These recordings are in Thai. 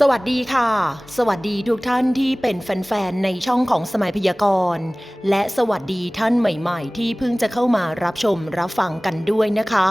สวัสดีค่ะ สวัสดีทุกท่านที่เป็นแฟนๆ ในช่องของสมัยพยากรณ์ และสวัสดีท่านใหม่ๆ ที่เพิ่งจะเข้ามารับชมรับฟังกันด้วยนะคะ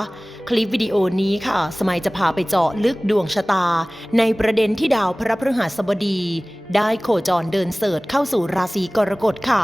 คลิปวิดีโอนี้ค่ะ สมัยจะพาไปเจาะลึกดวงชะตา ในประเด็นที่ดาวพระพฤหัสบดี ได้โคจรเดินเสิร์ชเข้าสู่ราศีกรกฎค่ะ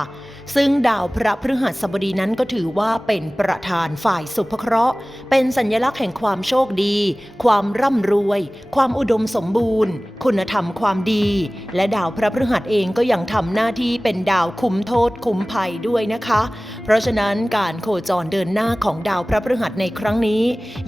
ซึ่งดาวพระพฤหัสบดีนั้นก็ถือว่าเป็นประธานฝ่ายสุภเคราะห์ เป็นสัญลักษณ์แห่งความโชคดี ความร่ำรวย ความอุดมสมบูรณ์ คุณธรรมความดี และดาวพระพฤหัสเองก็ยังทำหน้าที่เป็นดาวคุ้มโทษคุ้มภัยด้วยนะคะ เพราะฉะนั้นการโคจรเดินหน้าของดาวพระพฤหัสในครั้งนี้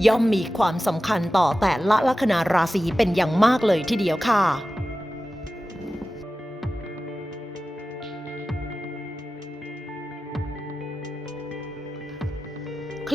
ย่อมมีความสำคัญต่อแต่ละลัคนาราศีเป็นอย่างมากเลยทีเดียวค่ะ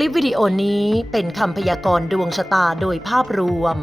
ลิปวิดีโอนี้เป็นคำพยากรณ์ดวงชะตาโดยภาพรวม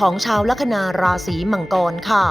ของชาวลัคนาราศีมังกรค่ะ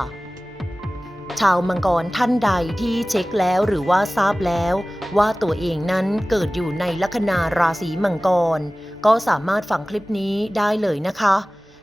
ชาวมังกรท่านใดที่เช็คแล้วหรือว่าทราบแล้ว ว่าตัวเองนั้นเกิดอยู่ในลัคนาราศีมังกร ก็สามารถฟังคลิปนี้ได้เลยนะคะ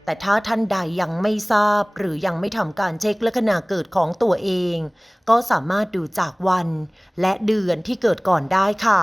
แต่ถ้าท่านใดยังไม่ทราบหรือยังไม่ทำการเช็คลัคนาเกิดของตัวเอง ก็สามารถดูจากวัน และเดือนที่เกิดก่อนได้ค่ะ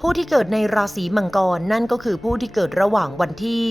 ผู้ที่เกิดในราศีมังกรนั่นก็คือผู้ที่เกิดระหว่างวันที่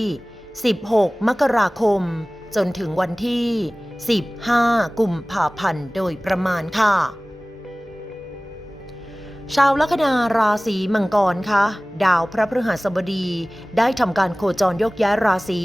16 มกราคม จนถึงวันที่ 15 กุมภาพันธ์โดยประมาณค่ะ ชาวลัคนาราศีมังกรคะดาวพระพฤหัสบดี ได้ทำการโคจรยกย้ายราศี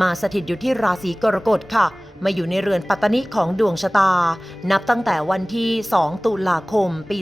มาสถิตอยู่ที่ราศีกรกฎค่ะ มาอยู่ในเรือนปัตตนิของดวงชะตา นับตั้งแต่วันที่ 2 ตุลาคม ปี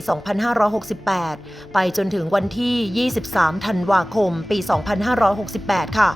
2568 ไปจนถึงวันที่ 23 ธันวาคม ปี 2568 ค่ะ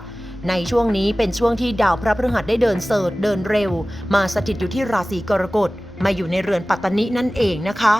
ในช่วงนี้เป็นช่วงที่ดาวพระพฤหัสได้เดินเสิร์ชเดินเร็ว มาสถิตอยู่ที่ราศีกรกฎมาอยู่ในเรือนปัตตนินั่นเองนะคะ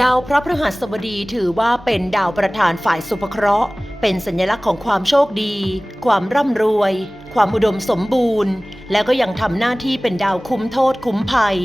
ดาวพระพฤหัสบดีถือว่าเป็นดาวประธานฝ่ายสุภเคราะห์ เป็นสัญลักษณ์ของความโชคดี ความร่ำรวย ความอุดมสมบูรณ์ แล้วก็ยังทำหน้าที่เป็นดาวคุ้มโทษคุ้มภัย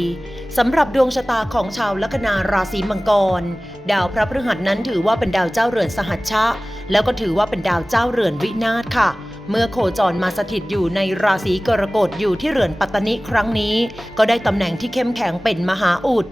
สำหรับดวงชะตาของชาวลัคนาราศีมังกร ดาวพระพฤหัสนั้นถือว่าเป็นดาวเจ้าเรือนสหัชชะ แล้วก็ถือว่าเป็นดาวเจ้าเรือนวินาศค่ะ เมื่อโคจรมาสถิตอยู่ในราศีกรกฎอยู่ที่เรือนปัตตนิครั้งนี้ ก็ได้ตำแหน่งที่เข้มแข็งเป็นมหาอุด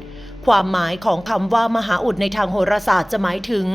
ความหมายของคำว่ามหาอุดในทางโหราศาสตร์จะหมายถึง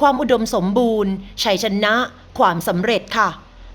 ความอุดมสมบูรณ์ชัยชนะ ความสำเร็จค่ะ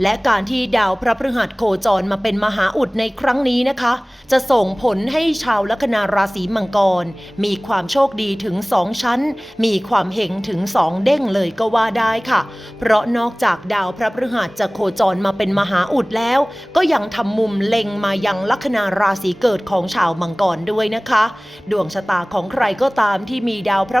และการที่ดาวพระพฤหัสโคจรมาเป็นมหาอุดในครั้งนี้นะคะ จะส่งผลให้ชาวลัคนาราศีมังกร มีความโชคดีถึงสองชั้น มีความเห็งถึงสองเด้งเลยก็ว่าได้ค่ะ เพราะนอกจากดาวพระพฤหัสจะโคจรมาเป็นมหาอุดแล้ว ก็ยังทำมุมเล็งมายังลัคนาราศีเกิดของชาวมังกรด้วยนะคะ ดวงชะตาของใครก็ตามที่มีดาวพระ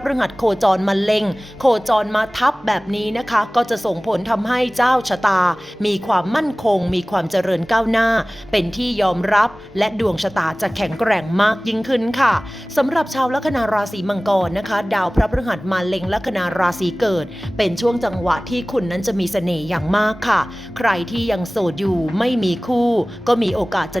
พฤหัสโคจรมาเล็ง โคจรมาทับแบบนี้นะคะ ก็จะส่งผลทำให้เจ้าชะตามีความมั่นคง มีความเจริญก้าวหน้า เป็นที่ยอมรับ และดวงชะตาจะแข็งแกร่งมากยิ่งขึ้นค่ะสำหรับชาวลัคนาราศีมังกรนะคะ ดาวพระพฤหัสมาเล็งลัคนาราศีเกิด เป็นช่วงจังหวะที่คุณนั้นจะมีเสน่ห์อย่างมากค่ะ ใครที่ยังโสดอยู่ไม่มีคู่ ก็มีโอกาสจะ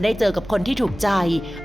ได้เจอกับคนที่ถูกใจ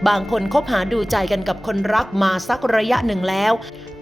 บางคนคบหาดูใจกันกับคนรักมาสักระยะหนึ่งแล้ว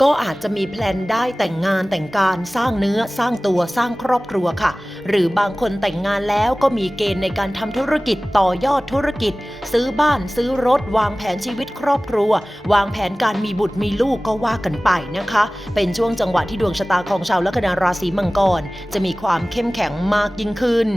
ก็อาจจะมีแพลนได้แต่งงานแต่งการสร้างเนื้อสร้างตัวสร้างครอบครัวค่ะ หรือบางคนแต่งงานแล้วก็มีเกณฑ์ในการทำธุรกิจต่อยอดธุรกิจ ซื้อบ้านซื้อรถ วางแผนชีวิตครอบครัว วางแผนการมีบุตรมีลูกก็ว่ากันไปนะคะ เป็นช่วงจังหวะที่ดวงชะตาของชาวลัคนาราศีมังกร จะมีความเข้มแข็งมากยิ่งขึ้น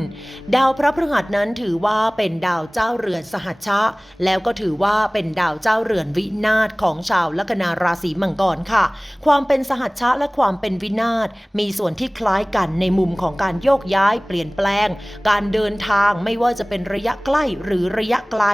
ดาวพระพฤหัสนั้นถือว่าเป็นดาวเจ้าเรือนสหัชชะ แล้วก็ถือว่าเป็นดาวเจ้าเรือนวินาศของชาวลัคนาราศีมังกรค่ะ ความเป็นสหัชชะและความเป็นวินาศมีส่วนที่คล้ายกันในมุมของการโยกย้ายเปลี่ยนแปลงการเดินทางไม่ว่าจะเป็นระยะใกล้หรือระยะไกล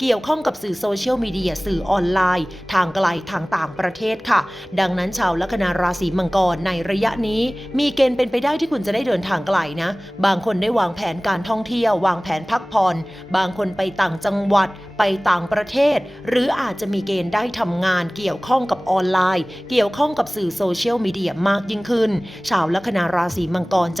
เกี่ยวข้องกับสื่อโซเชียลมีเดียสื่อออนไลน์ ทางไกลทางต่างประเทศค่ะ ดังนั้นชาวลัคนาราศีมังกรในระยะนี้ มีเกณฑ์เป็นไปได้ที่คุณจะได้เดินทางไกลนะ บางคนได้วางแผนการท่องเที่ยว วางแผนพักผ่อนบางคนไปต่างจังหวัดไปต่างประเทศ หรืออาจจะมีเกณฑ์ได้ทำงานเกี่ยวข้องกับออนไลน์ เกี่ยวข้องกับสื่อโซเชียลมีเดียมากยิ่งขึ้น ชาวลัคนาราศีมังกรจ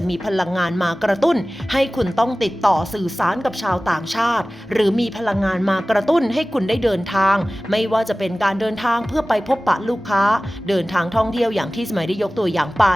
ะมีพลังงานมากระตุ้น ให้คุณต้องติดต่อสื่อสารกับชาวต่างชาติ หรือมีพลังงานมากระตุ้นให้คุณได้เดินทาง ไม่ว่าจะเป็นการเดินทางเพื่อไปพบปะลูกค้า เดินทางท่องเที่ยวอย่างที่สมัยได้ยกตัวอย่างไป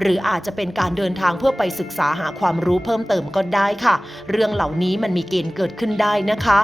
หรืออาจจะเป็นการเดินทางเพื่อไปศึกษาหาความรู้เพิ่มเติมก็ได้ค่ะ เรื่องเหล่านี้มันมีเกณฑ์เกิดขึ้นได้นะคะ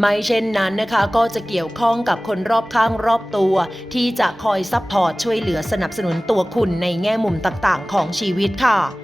ไม่เช่นนั้นนะคะก็จะเกี่ยวข้องกับคนรอบข้างรอบตัว ที่จะคอยซัพพอร์ตช่วยเหลือสนับสนุนตัวคุณในแง่มุมต่างๆ ของชีวิตค่ะ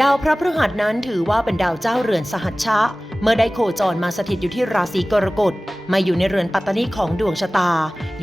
ดาวพระพฤหัสนั้นถือว่าเป็นดาวเจ้าเรือนสหัชชะ เมื่อได้โคจรมาสถิตอยู่ที่ราศีกรกฎมาอยู่ในเรือนปัตตานีของดวงชะตา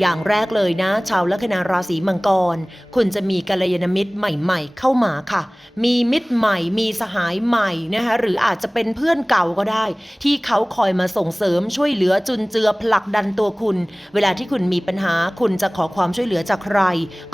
อย่างแรกเลยนะ ชาวลัคนาราศีมังกร คุณจะมีกัลยาณมิตรใหม่ๆ เข้ามาค่ะ มีมิตรใหม่ มีสหายใหม่นะคะหรืออาจจะเป็นเพื่อนเก่าก็ได้ ที่เขาคอยมาส่งเสริมช่วยเหลือจุนเจือผลักดันตัวคุณ เวลาที่คุณมีปัญหาคุณจะขอความช่วยเหลือจากใคร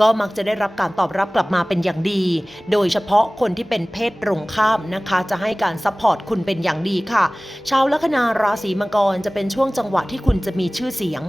ก็มักจะได้รับการตอบรับกลับมาเป็นอย่างดี โดยเฉพาะคนที่เป็นเพศตรงข้ามนะคะ จะให้การซัพพอร์ตคุณเป็นอย่างดีค่ะชาวลัคนาราศีมังกรจะเป็นช่วงจังหวะที่คุณจะมีชื่อเสียง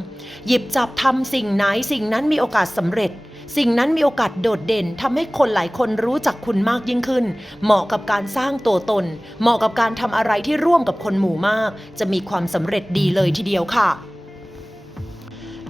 หยิบจับทำสิ่งไหนสิ่งนั้นมีโอกาสสำเร็จ สิ่งนั้นมีโอกาสโดดเด่นทำให้คนหลายคนรู้จักคุณมากยิ่งขึ้น เหมาะกับการสร้างตัวตน เหมาะกับการทำอะไรที่ร่วมกับคนหมู่มาก จะมีความสำเร็จดีเลยทีเดียวค่ะ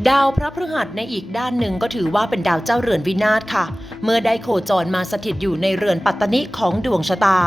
ดาวพระพฤหัสในอีกด้านหนึ่งก็ถือว่าเป็นดาวเจ้าเรือนวินาศค่ะ เมื่อได้โคจรมาสถิตอยู่ในเรือนปัตตนิของดวงชะตา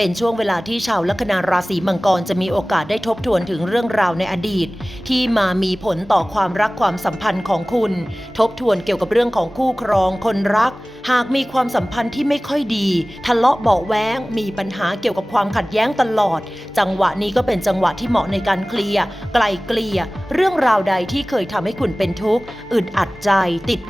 เป็นช่วงเวลาที่ชาวลัคนาราศีมังกรจะมีโอกาสได้ทบทวนถึงเรื่องราวในอดีต ที่มามีผลต่อความรักความสัมพันธ์ของคุณ ทบทวนเกี่ยวกับเรื่องของคู่ครองคนรัก หากมีความสัมพันธ์ที่ไม่ค่อยดี ทะเลาะเบาะแว้ง มีปัญหาเกี่ยวกับความขัดแย้งตลอด จังหวะนี้ก็เป็นจังหวะที่เหมาะในการเคลียร์ไกลเกลี่ยเรื่องราวใดที่เคยทำให้คุณเป็นทุกข์อึดอัดใจ ติด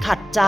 ขัดใจ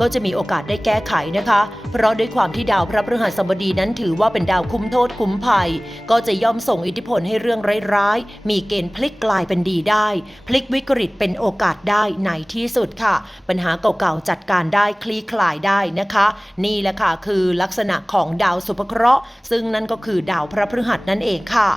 ก็จะมีโอกาสได้แก้ไขนะคะ เพราะด้วยความที่ดาวพระพฤหัสบดีนั้นถือว่าเป็นดาวคุ้มโทษษคุ้มภัย ก็จะย่อมส่งอิทธิพลให้เรื่องร้ายๆ มีเกณฑ์พลิกกลายเป็นดีได้ พลิกวิกฤตเป็นโอกาสได้ในที่สุดค่ะ ปัญหาเก่าๆจัดการได้คลี่คลายได้นะคะ นี่แหละค่ะคือลักษณะของดาวสุภเคราะห์ ซึ่งนั่นก็คือดาวพระพฤหัสนั่นเองค่ะ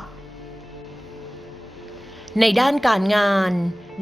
ในด้านการงาน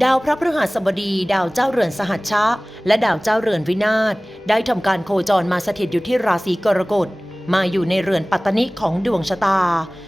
ดาวพระพฤหัสบดี ดาวเจ้าเรือนสหัชชะ และดาวเจ้าเรือนวินาศได้ทำการโคจรมาสถิตอยู่ที่ราศีกรกฎ มาอยู่ในเรือนปัตตนิของดวงชะตา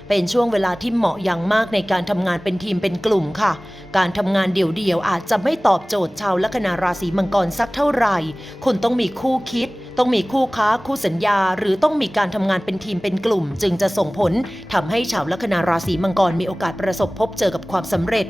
เป็นช่วงเวลาที่เหมาะอย่างมากในการทำงานเป็นทีมเป็นกลุ่มค่ะ การทำงานเดี่ยวๆอาจจะไม่ตอบโจทย์ชาวลัคนาราศีมังกรสักเท่าไหร่ คุณต้องมีคู่คิด ต้องมีคู่ค้าคู่สัญญา หรือต้องมีการทำงานเป็นทีมเป็นกลุ่ม จึงจะส่งผลทำให้ชาวลัคนาราศีมังกรมีโอกาสประสบพบเจอกับความสำเร็จ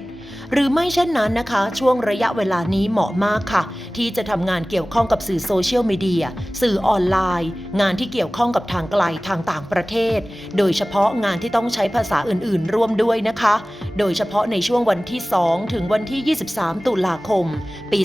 หรือไม่เช่นนั้นนะคะ ช่วงระยะเวลานี้เหมาะมากค่ะ ที่จะทำงานเกี่ยวข้องกับสื่อโซเชียลมีเดียสื่อออนไลน์ งานที่เกี่ยวข้องกับทางไกลทางต่างประเทศ โดยเฉพาะงานที่ต้องใช้ภาษาอื่นๆ ร่วมด้วยนะคะ โดยเฉพาะในช่วงวันที่ 2 ถึงวันที่ 23 ตุลาคม ปี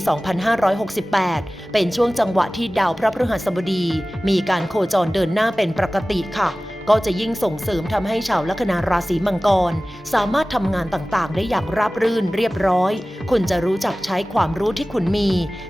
2568 เป็นช่วงจังหวะที่ดาวพระพฤหัสบดี มีการโคจรเดินหน้าเป็นปกติค่ะ ก็จะยิ่งส่งเสริมทำให้ชาวลัคนาราศีมังกร สามารถทำงานต่างๆ ได้อย่างราบรื่นเรียบร้อย คุณจะรู้จักใช้ความรู้ที่คุณมี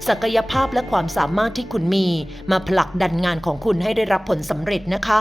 ศักยภาพและความสามารถที่คุณมี มาผลักดันงานของคุณให้ได้รับผลสำเร็จนะคะ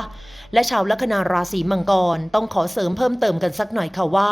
และชาวลัคนาราศีมังกรต้องขอเสริมเพิ่มเติมกันสักหน่อยค่ะว่า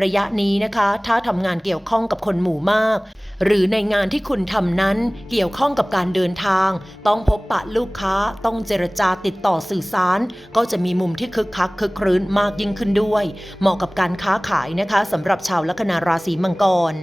ระยะนี้นะคะ ถ้าทำงานเกี่ยวข้องกับคนหมู่มาก หรือในงานที่คุณทำนั้นเกี่ยวข้องกับการเดินทาง ต้องพบปะลูกค้า ต้องเจรจาติดต่อสื่อสาร ก็จะมีมุมที่คึกคักคึกครื้นมากยิ่งขึ้นด้วย เหมาะกับการค้าขายนะคะสำหรับชาวลัคนาราศีมังกร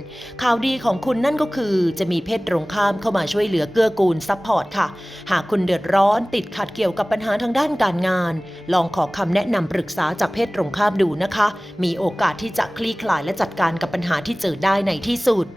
ข่าวดีของคุณนั่นก็คือจะมีเพศตรงข้ามเข้ามาช่วยเหลือเกื้อกูลซัพพอร์ตค่ะ หากคุณเดือดร้อนติดขัดเกี่ยวกับปัญหาทางด้านการงานลองขอคำแนะนำปรึกษาจากเพศตรงข้ามดูนะคะ มีโอกาสที่จะคลี่คลายและจัดการกับปัญหาที่เจอได้ในที่สุด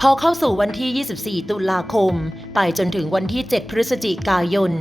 พอเข้าสู่วันที่ 24 ตุลาคม ไปจนถึงวันที่ 7 พฤศจิกายน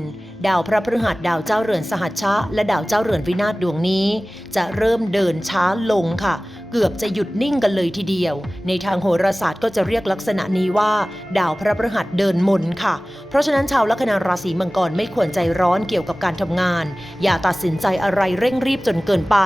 ดาวพระพฤหัสดาวเจ้าเรือนสหัชชะ และดาวเจ้าเรือนวินาศดวงนี้ จะเริ่มเดินช้าลงค่ะ เกือบจะหยุดนิ่งกันเลยทีเดียว ในทางโหราศาสตร์ก็จะเรียกลักษณะนี้ว่า ดาวพระพฤหัสเดินมนค่ะ เพราะฉะนั้นชาวลัคนาราศีมังกรไม่ควรใจร้อนเกี่ยวกับการทำงาน อย่าตัดสินใจอะไรเร่งรีบจนเกินไป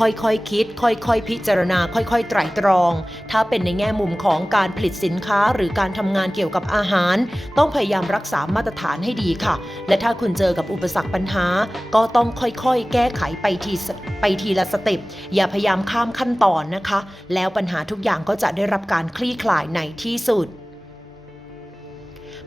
ค่อยๆคคิด ค่อยๆ พิจารณา ค่อยๆ ไตร่ตรอง ถ้าเป็นในแง่มุมของการผลิตสินค้าหรือการทำงานเกี่ยวกับอาหาร ต้องพยายามรักษามาตรฐานให้ดีค่ะ และถ้าคุณเจอกับอุปสรรคปัญหา ก็ต้องค่อยๆ แก้ไขไปทีไปทีละสเต็ปอย่าพยายามข้ามขั้นตอนนะคะ แล้วปัญหาทุกอย่างก็จะได้รับการคลี่คลายในที่สุด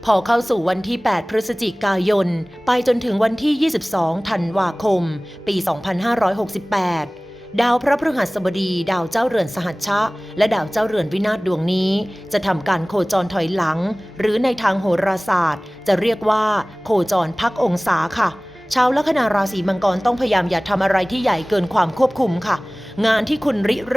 พอเข้าสู่วันที่ 8 พฤศจิกายน ไปจนถึงวันที่ 22 ธันวาคม ปี 2568 ดาวพระพฤหัสบดี ดาวเจ้าเรือนสหัชชะ และดาวเจ้าเรือนวินาศดวงนี้ จะทำการโคจรถอยหลัง หรือในทางโหราศาสตร์ จะเรียกว่าโคจรพักองศาค่ะ ชาวลัคนาราศีมังกรต้องพยายามอย่าทำอะไรที่ใหญ่เกินความควบคุมค่ะ งานที่คุณริเ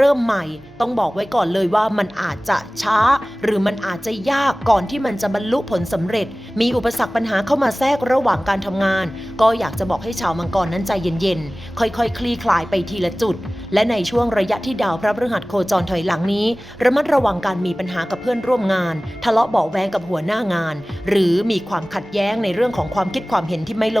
ริ่มใหม่ ต้องบอกไว้ก่อนเลยว่ามันอาจจะช้า หรือมันอาจจะยากก่อนที่มันจะบรรลุผลสำเร็จ มีอุปสรรคปัญหาเข้ามาแทรกระหว่างการทำงาน ก็อยากจะบอกให้ชาวมังกรนั้นใจเย็นๆ ค่อยๆ คลี่คลายไปทีละจุด และในช่วงระยะที่ดาวพระพฤหัสโคจรถอยหลังนี้ ระมัดระวังการมีปัญหากับเพื่อนร่วมงาน ทะเลาะเบาแวงกับหัวหน้างาน หรือมีความขัดแย้งในเรื่องของความคิดความเห็นที่ไม่ล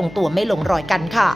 งตัวไม่ลงรอยกันค่ะ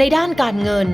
ในด้านการเงิน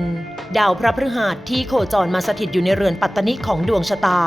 ดาวพระพฤหัสที่โคจรมาสถิตอยู่ในเรือนปัตตนิของดวงชะตา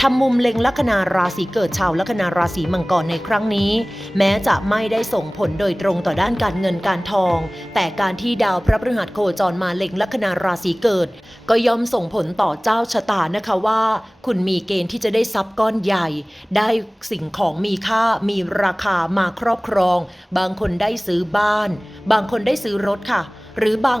ทำมุมเล็งลัคนาราศีเกิดชาวลัคนาราศีมังกรในครั้งนี้ แม้จะไม่ได้ส่งผลโดยตรงต่อด้านการเงินการทอง แต่การที่ดาวพระพฤหัสโคจรมาเล็งลัคนาราศีเกิด ก็ย่อมส่งผลต่อเจ้าชะตานะคะว่า คุณมีเกณฑ์ที่จะได้ทรัพย์ก้อนใหญ่ ได้สิ่งของมีค่ามีราคามาครอบครอง บางคนได้ซื้อบ้าน บางคนได้ซื้อรถค่ะ หรือบาง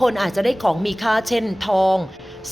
คนอาจจะได้ของมีค่าเช่นทอง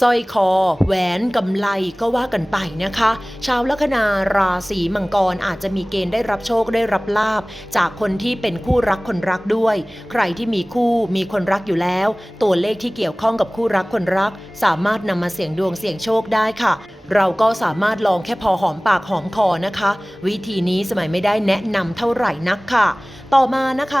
สร้อยคอ แหวนกำไลก็ว่ากันไปนะคะ ชาวลัคนาราศีมังกรอาจจะมีเกณฑ์ได้รับโชคได้รับลาบ จากคนที่เป็นคู่รักคนรักด้วย ใครที่มีคู่มีคนรักอยู่แล้ว ตัวเลขที่เกี่ยวข้องกับคู่รักคนรัก สามารถนำมาเสี่ยงดวงเสี่ยงโชคได้ค่ะ เราก็สามารถลองแค่พอหอมปากหอมคอนะคะ วิธีนี้สมัยไม่ได้แนะนำเท่าไหร่นักค่ะ ต่อมานะคะ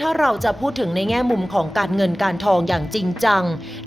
ถ้าเราจะพูดถึงในแง่มุมของการเงินการทองอย่างจริงจัง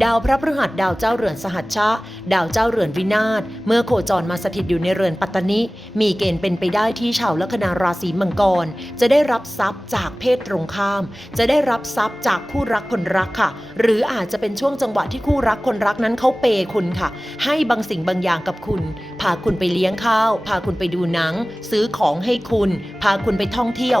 ดาวพระพฤหัสดาวเจ้าเรือนสหัชชะ ดาวเจ้าเรือนวินาศเมื่อโคจรมาสถิตอยู่ในเรือนปัตตนิ มีเกณฑ์เป็นไปได้ที่ชาวลัคนาราศีมังกร จะได้รับทรัพย์จากเพศตรงข้าม จะได้รับทรัพย์จากคู่รักคนรักค่ะ หรืออาจจะเป็นช่วงจังหวะที่คู่รักคนรักนั้นเขาเปย์คุณค่ะ ให้บางสิ่งบางอย่างกับคุณพาคุณไปเลี้ยงข้าว พาคุณไปดูหนัง ซื้อของให้คุณ พาคุณไปท่องเที่ยว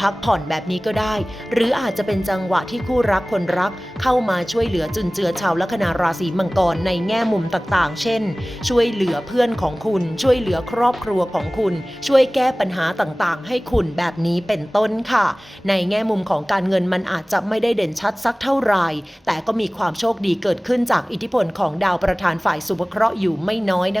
พักผ่อนแบบนี้ก็ได้ หรืออาจจะเป็นจังหวะที่คู่รักคนรัก เข้ามาช่วยเหลือจุนเจือชาวลัคนาราศีมังกรในแง่มุมต่างๆ เช่น ช่วยเหลือเพื่อนของคุณ ช่วยเหลือครอบครัวของคุณ ช่วยแก้ปัญหาต่างๆ ให้คุณแบบนี้เป็นต้นค่ะ ในแง่มุมของการเงินมันอาจจะไม่ได้เด่นชัดสักเท่าไหร่แต่ก็มีความโชคดีเกิดขึ้นจากอิทธิพลของดาวประธานฝ่ายสุภเคราะห์อยู่ไม่น้อยน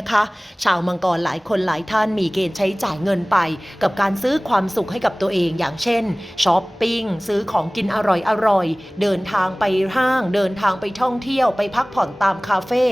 ะคะชาวาวมังกรหลายคนหลายท่านมีเกณฑ์ใช้จ่ายเงินไป กับการซื้อความสุขให้กับตัวเอง อย่างเช่นช้อปปิ้งซื้อของกินอร่อยอร่อยๆเดินทางไปห้าง เดินทางไปท่องเที่ยวไปพักผ่อนตามคาเฟ่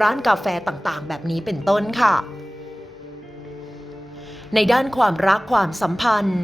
ร้านกาแฟต่างๆ แบบนี้เป็นต้นค่ะ ในด้านความรักความสัมพันธ์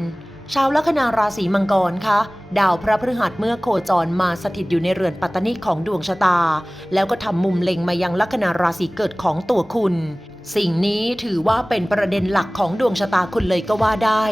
ชาวลัคนาราศีมังกรคะดาวพระพฤหัสเมื่อโคจรมาสถิตอยู่ในเรือนปัตตนิของดวงชะตา แล้วก็ทำมุมเล็งมายังลัคนาราศีเกิดของตัวคุณ สิ่งนี้ถือว่าเป็นประเด็นหลักของดวงชะตาคุณเลยก็ว่าได้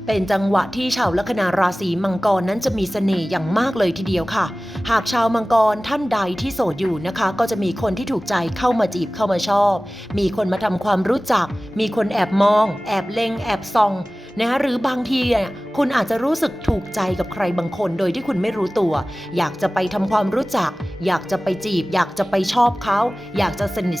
เป็นจังหวะที่ชาวลัคนาราศีมังกรนั้นจะมีเสน่ห์อย่างมากเลยทีเดียวค่ะ หากชาวมังกรท่านใดที่โสดอยู่นะคะ ก็จะมีคนที่ถูกใจเข้ามาจีบเข้ามาชอบ มีคนมาทำความรู้จัก มีคนแอบมอง แอบเล็ง แอบส่องนะคะหรือบางทีเนี่ย คุณอาจจะรู้สึกถูกใจกับใครบางคนโดยที่คุณไม่รู้ตัว อยากจะไปทำความรู้จัก อยากจะไปจีบ อยากจะไปชอบเขา อยากจะสนิท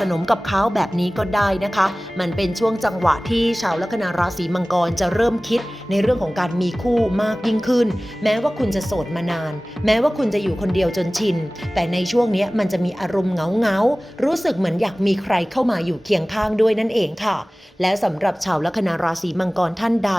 สนมกับเขาแบบนี้ก็ได้นะคะ มันเป็นช่วงจังหวะที่ชาวลัคนาราศีมังกรจะเริ่มคิดในเรื่องของการมีคู่มากยิ่งขึ้น แม้ว่าคุณจะโสดมานาน แม้ว่าคุณจะอยู่คนเดียวจนชิน แต่ในช่วงนี้มันจะมีอารมณ์เงาเงารู้สึกเหมือนอยากมีใครเข้ามาอยู่เคียงข้างด้วยนั่นเองค่ะ และสำหรับชาวลัคนาราศีมังกรท่านใด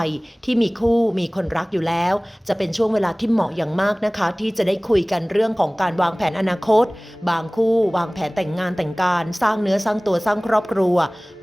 ที่มีคู่มีคนนรักอยู่แล้ว จะเป็นช่วงเวลาที่เหมาะอย่างมากนะคะ ที่จะได้คุยกันเรื่องของการวางแผนอนาคต บางคู่วางแผนแต่งงานแต่งการ สร้างเนื้อสร้างตัวสร้างครอบครัว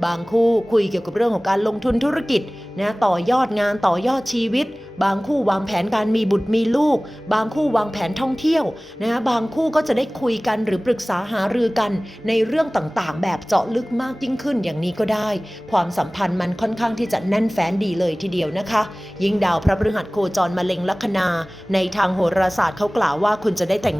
บางคู่คุยเกี่ยวกับเรื่องของการลงทุนธุรกิจนะต่อยอดงานต่อยอดชีวิต บางคู่วางแผนการมีบุตรมีลูก บางคู่วางแผนท่องเที่ยวนะบางคู่ก็จะได้คุยกันหรือปรึกษาหารือกันในเรื่องต่างๆ แบบเจาะลึกมากยิ่งขึ้นอย่างนี้ก็ได้ ความสัมพันธ์มันค่อนข้างที่จะแน่นแฟ้นดีเลยทีเดียวนะคะ ยิ่งดาวพระพฤหัสโคจรมาเล็งลัคนา ในทางโหราศาสตร์เขากล่าวว่าคุณจะได้แต่ง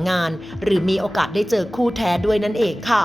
งาน หรือมีโอกาสได้เจอคู่แท้ด้วยนั่นเองค่ะ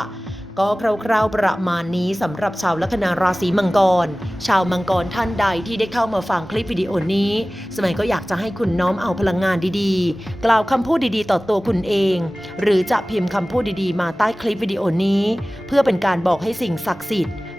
ก็คร่าวๆประมาณนี้สำหรับชาวลัคนาราศีมังกร ชาวมังกรท่านใดที่ได้เข้ามาฟังคลิปวิดีโอนี้ สมัยก็อยากจะให้คุณน้อมเอาพลังงานดีๆ กล่าวคำพูดดีๆ ต่อตัวคุณเอง หรือจะพิมพ์คำพูดดีๆ มาใต้คลิปวิดีโอนี้ เพื่อเป็นการบอกให้สิ่งศักดิ์สิทธิ์